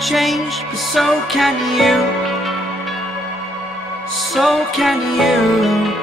Change, but so can you. So can you.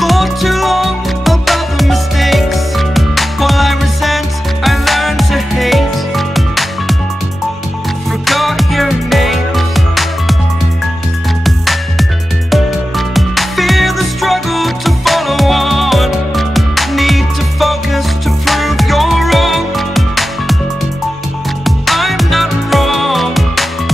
For too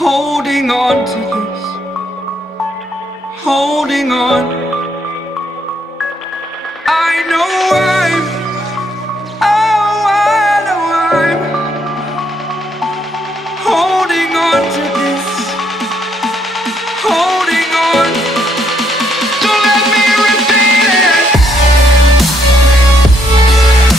holding on to this, holding on. I know.